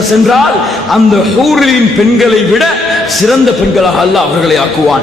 சென்றால் அந்த ஹூரின் பெண்களை விட சிறந்த பெண்களாக அல்ல அவர்களை ஆக்குவான்.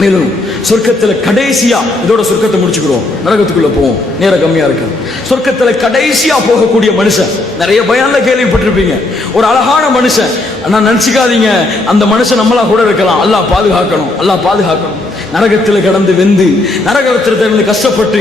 மேலும் சொர்க்கத்துல கடைசியா இதோட சொர்க்கத்தை முடிச்சுக்கிறோம். நரகத்துக்குள்ள போவோம். நேரம் கம்மியா இருக்கு. சொர்க்கத்துல கடைசியா போகக்கூடிய மனுஷன் நிறைய பயான்ல கேள்விப்பட்டிருப்பீங்க. ஒரு அழகான மனுஷன் ஆனா நினைச்சுக்காதீங்க. அந்த மனுஷன் நம்மளா கூட இருக்கலாம். அல்லாஹ் பாதுகாக்கணும். அல்லாஹ் பாதுகாக்கணும். நரகத்தில் கடந்து வெந்து நரகத்திலிருந்து கஷ்டப்பட்டு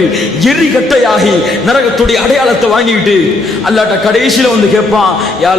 எரி கட்டையாகி நரகத்துடைய அடையாளத்தை வாங்கிக்கிட்டு அல்லாட்ட கடைசியில் வந்து கேட்பான் யா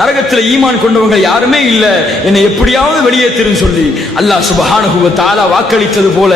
நரகத்தில் ஈமான் கொண்டவங்க யாருமே இல்லை. என்னை எப்படியாவது வெளியேற்றிருன்னு சொல்லி. அல்லாஹ் சுபஹானுகுவ தாலா வாக்களித்தது போல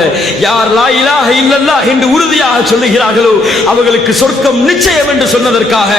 யார் லா இலாக இல்லல்லா என்று உறுதியாக சொல்லுகிறார்களோ அவர்களுக்கு சொர்க்கம் நிச்சயம் என்று சொன்னதற்காக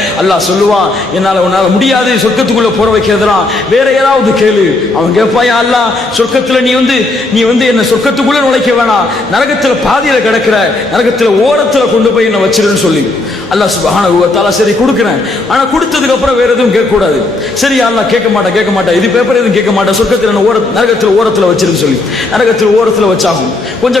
அல்லாஹ் சொல்லுவான் என்னால் உன்னால் முடியாது சொர்க்கத்துக்குள்ள போற வைக்கிறதுலாம் வேற ஏதாவது கேளு. அவன் கேட்பாயா அல்ல சொர்க்கத்துல நீ வந்து நீ வந்து என்ன சொர்க்கத்துக்குள்ள நுழைக்க வேணாம். நரகத்துல பாதியில கிடக்கிற நரகத்துல ஓரத்துல கொண்டு போய் என்ன வச்சிருன்னு சொல்லி. அல்லாஹ் சுப்ஹானஹு வ சரி கொடுக்குறேன். ஆனா கொடுத்ததுக்கு அப்புறம் வேற எதுவும் கேட்க கூடாது சரி யா அல்லாஹ் கேட்க மாட்டேன் கேட்க மாட்டேன். இது பேப்பர் எதுவும் கேட்க மாட்டேன். சொர்க்கத்துல ஓர நரகத்துல ஓரத்துல வச்சிருன்னு சொல்லி. நரகத்துல ஓரத்துல வச்சாகும். கொஞ்ச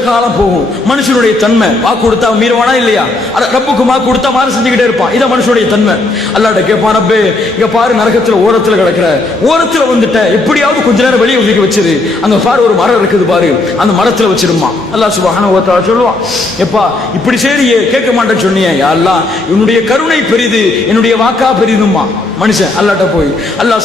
காலம் போகும். மனுஷனுடைய தன்மை வாக்கு கொடுத்தா மீறுவானா இல்லையா? அட ரப்புக்கு வாக்கு கொடுத்தா மாறு செஞ்சுக்கிட்டே இருப்பான். இதான் மனுஷனுடைய தன்மை. அல்லாட்ட கேட்பான் ரப்பே இங்க பாரு நரகத்துல ஓரத்துல கிடக்குற. ஓரத்துல வந்துட்ட. எப்படியாவது கொஞ்ச நேரம் வெளியே ஒதுக்கி வச்சிரு. அங்க பாரு ஒரு மரம் இருக்குது பாரு. அந்த மரத்துல வச்சிருமா அல்லாஹ் சுப்ஹானஹு ஓத்தா சொல்லுவான். எப்பா இப்படி சரியே கேட்க மாட்டேன்னு சொன்னியே. யாரெல்லாம் என்னுடைய கருணை பெரிது என்னுடைய வாக்கா பெரிதுமா மனுஷன் அல்லாட்ட போய். அல்லாஹ்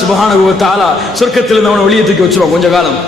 சுபகான தாலா சொர்க்கத்திலிருந்து சொர்க்கத்துல இருந்து அவனை வெளியே தூக்கி வச்சிருவான் கொஞ்ச காலம்.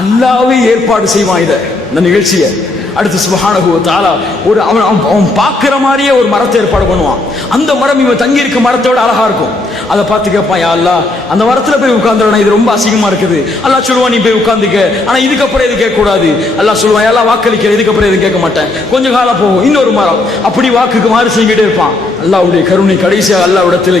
அல்லாவே ஏற்பாடு செய்வான் இதை இந்த நிகழ்ச்சியை. அடுத்து சுபஹானகு தாலா ஒரு அவன் அவன் அவன் பார்க்குற மாதிரியே ஒரு மரத்தை ஏற்பாடு பண்ணுவான். அந்த மரம் இவன் தங்கி இருக்க மரத்தோட அழகாக இருக்கும். அதை பார்த்து கேட்பான் யா அல்லாஹ் அந்த மரத்தில் போய் உட்காந்துடணும் இது ரொம்ப அசிங்கமாக இருக்குது. அல்லா சொல்லுவான் நீ போய் உட்காந்துக்க ஆனால் இதுக்கப்புறம் எது கேட்கக்கூடாது. அல்லா சொல்லுவான் எல்லாம் அல்லாஹ் வாக்களிக்கிற இதுக்கப்புறம் எதுவும் கேட்க மாட்டேன். கொஞ்சம் காலம் போகும் இன்னொரு மரம். அப்படி வாக்குக்கு மாறு செஞ்சுக்கிட்டே இருப்பான். அல்லாவுடைய கருணை கடைசியாக அல்லாஹ்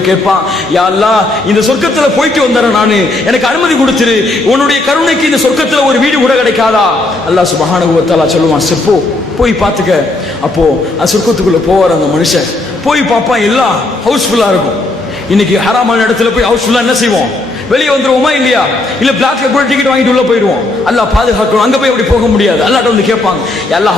கேட்பான் யா அல்லா இந்த சொர்க்கத்தில் போயிட்டு வந்தேன் நான். எனக்கு அனுமதி கொடுத்துரு. உன்னுடைய கருணைக்கு இந்த சொர்க்கத்தில் ஒரு வீடு கூட கிடைக்காதா? அல்லாஹ் சுபஹானஹு சொல்லுவான் செப்போ போய் பார்த்துக்க அப்போ அந்த சொர்க்கத்துக்குள்ள போவார் அந்த மனுஷன் போய் பார்ப்பான் எல்லாம் ஹவுஸ்ஃபுல்லாக இருக்கும். இன்னைக்கு ஹராமான இடத்துல போய் ஹவுஸ்ஃபுல்லாக என்ன செய்வோம்? வெளியே வந்துருவோமா இல்லையா? இல்ல பிளாக்ல கூட டிக்கெட் வாங்கிட்டு உள்ள போயிடுவோம். எல்லாம் பாதுகாக்கணும். அங்க போய் அப்படி போக முடியாது. எல்லாட்ட வந்து கேட்பாங்க எல்லாம்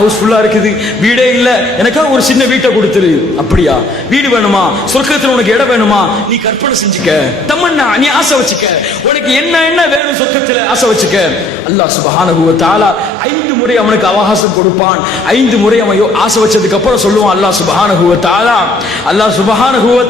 ஹவுஸ்ஃபுல்லா இருக்குது. வீடே இல்ல. எனக்காக ஒரு சின்ன வீட்டை கொடுத்துரு. அப்படியா? வீடு வேணுமா? சொர்க்கத்துல உனக்கு இடம் வேணுமா? நீ கற்பனை செஞ்சுக்க. தம்மண்ணா நீ ஆசை வச்சுக்க. உனக்கு என்ன என்ன வேணும் சொர்க்கத்துல ஆசை வச்சுக்க. அல்லாஹ் சுபஹானஹு வ தஆலா ஐந்து முறை அவனுக்கு அவகாசம் கொடுப்பான். ஐந்து முறை அவன் ஆசை வச்சதுக்கு அப்புறம் சொல்லுவான் அல்லாஹ் சுபஹானஹு வ அல்லாஹ் சுபஹானஹு வ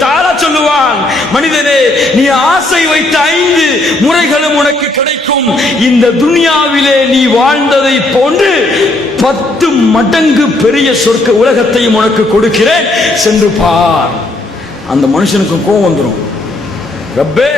சொல்லுவான் மனிதனே நீ ஆசை வைத்த ஐந்து முறைகளும் உனக்கு கிடைக்கும். இந்த துனியாவிலே நீ வாழ்ந்ததை போன்று பத்து மடங்கு பெரிய சொர்க்க உலகத்தையும் உனக்கு கொடுக்கிறேன். சென்று பார். அந்த மனுஷனுக்கு கோவம் வந்துடும் ரப்பே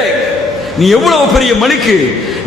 நீ எவ்வளவு பெரிய மலிக்கு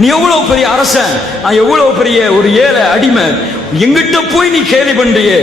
நீ எவ்வளவு பெரிய அரசன்? நான் எவ்வளவு பெரிய ஒரு ஏழை அடிமை எங்கிட்ட போய் நீ கேலி பண்றியே?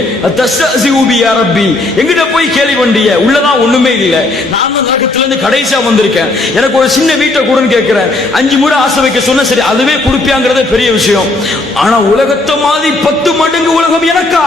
ரப்பி. எங்கிட்ட போய் கேலி பண்றிய? உள்ளதான் ஒண்ணுமே இல்லை. நான் தான் நரகத்துல இருந்து கடைசியா வந்திருக்கேன். எனக்கு ஒரு சின்ன வீட்டை கொடுன்னு கேட்கிறேன் அஞ்சு முறை ஆசை வைக்க சொன்ன சரி அதுவே கொடுப்பியாங்கிறதே பெரிய விஷயம். ஆனா உலகத்தை மாதிரி பத்து மடங்கு உலகம் எனக்கா?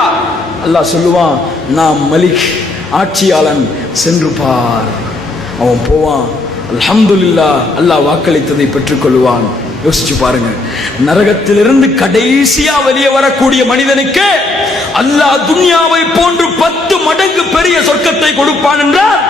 அல்லாஹ் சொல்லுவான் நான் மலிக் ஆட்சியாளன் சென்று பார். அவன் போவான் அல்ஹம்துலில்லா அல்லாஹ் வாக்களித்ததை பெற்றுக்கொள்வான். யோசிச்சு பாருங்க. நரகத்திலிருந்து கடைசியா வெளியே வரக்கூடிய மனிதனுக்கு அல்லாஹ் துன்யாவை போன்று பத்து மடங்கு பெரிய சொர்க்கத்தை கொடுப்பான் என்றால்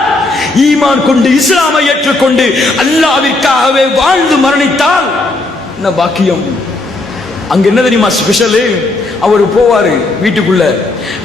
ஈமான் கொண்டு இஸ்லாமை ஏற்றுக்கொண்டு அல்லாவிற்காகவே வாழ்ந்து மரணித்தால் என்ன பாக்கியம்? அங்க என்ன தெரியுமா ஸ்பெஷலு அவர் போவாரு வீட்டுக்குள்ள.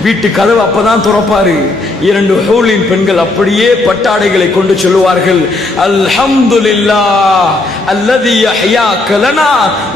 வீட்டு கதவு அப்பதான் துறப்பாரு. இரண்டு ஹூலின் பெண்கள் அப்படியே பட்டாடைகளை கொண்டு சொல்லுவார்கள். அல்ஹம்துலில்லாஹ் அல்லது அஹ்யாக்க லனா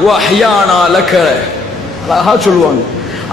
வ அஹ்யானா லக. அழகா சொல்லுவாங்க.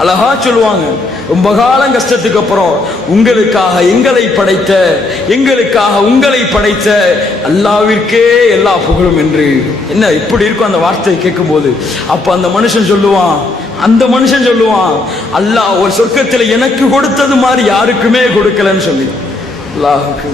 அழகா சொல்லுவாங்க. ரொம்ப காலம் கஷ்டத்துக்கு அப்புறம் உங்களுக்காக எங்களை படைத்த எங்களுக்காக உங்களை படைத்த அல்லாவிற்கே எல்லா புகழும் என்று. என்ன இப்படி இருக்கும் அந்த வார்த்தையை கேட்கும்போது அப்ப அந்த மனுஷன் சொல்லுவான் அந்த மனுஷன் சொல்லுவான் அல்லாஹ் ஒரு சொர்க்கத்தில் எனக்கு கொடுத்தது மாதிரி யாருக்குமே கொடுக்கலன்னு சொல்லி. அல்லாஹுக்கு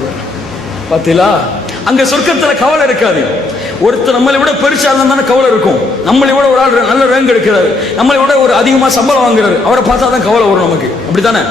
பார்த்தீங்களா அங்க சொர்க்கத்துல கவலை இருக்காது. ஒருத்தர் நம்மளை விட பெருசா இருந்தால் தானே கவலை இருக்கும். நம்மளை விட ஒரு ஆள் நல்ல ரேங்க் எடுக்கிறாரு. நம்மளை விட ஒரு அதிகமாக சம்பளம் வாங்குறாரு. அவரை பார்த்தா தான் கவலை வரும் நமக்கு. அப்படித்தானே?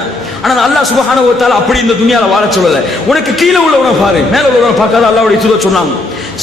ஆனால் அல்லாஹ் சுபஹான ஒருத்தால் அப்படி இந்த துணியால வாழ சொல்லலை. உனக்கு கீழே உள்ளவனை பாரு மேலே உள்ளவனை பார்க்காத அல்லாவுடைய சுத சொன்னாங்க.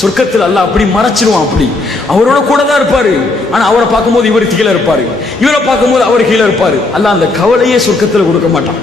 சொர்க்கத்தில் அல்லாஹ் அப்படி மறைச்சிருவான் அப்படி. அவரோட கூட தான் இருப்பாரு. ஆனா அவரை பார்க்கும்போது இவர் கீழே இருப்பாரு. இவரை பார்க்கும்போது அவர் கீழே இருப்பாரு. அல்ல அந்த கவலையே சொர்க்கத்தில் கொடுக்க மாட்டான்.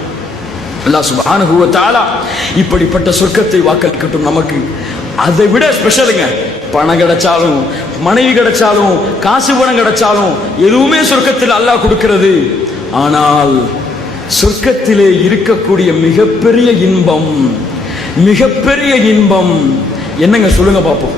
அல்லாஹ் சுப்ஹானஹு வ இப்படிப்பட்ட சொர்க்கத்தை வாக்களிக்கட்டும் நமக்கு. அதை விட ஸ்பெஷலுங்க பணம் கிடைச்சாலும் மனைவி கிடைச்சாலும் காசு பணம் கிடைச்சாலும் எதுவுமே சொர்க்கத்தில் அல்லாஹ் கொடுக்கிறது. ஆனால் சொர்க்கத்திலே இருக்கக்கூடிய மிகப்பெரிய இன்பம் மிகப்பெரிய இன்பம் என்னங்க சொல்லுங்க பார்ப்போம்.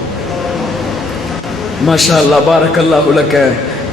மஷா அல்லா பாரக்கல்லா உலக்க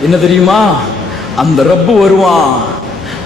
என்ன தெரியுமா? அந்த ரப்பு வருவான்.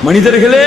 மனிதர்களே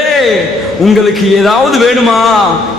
உங்களுக்கு ஏதாவது வேணுமா?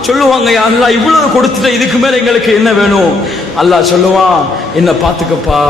சொல்லுவாங்க அல்லா இவ்வளவு கொடுத்துட்ட இதுக்கு மேல எங்களுக்கு என்ன வேணும்? அல்லாஹ் சொல்லுவான் என்ன பார்த்துக்கப்பா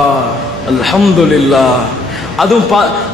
அல்ஹம்துலில்லாஹ். அதுவும் பா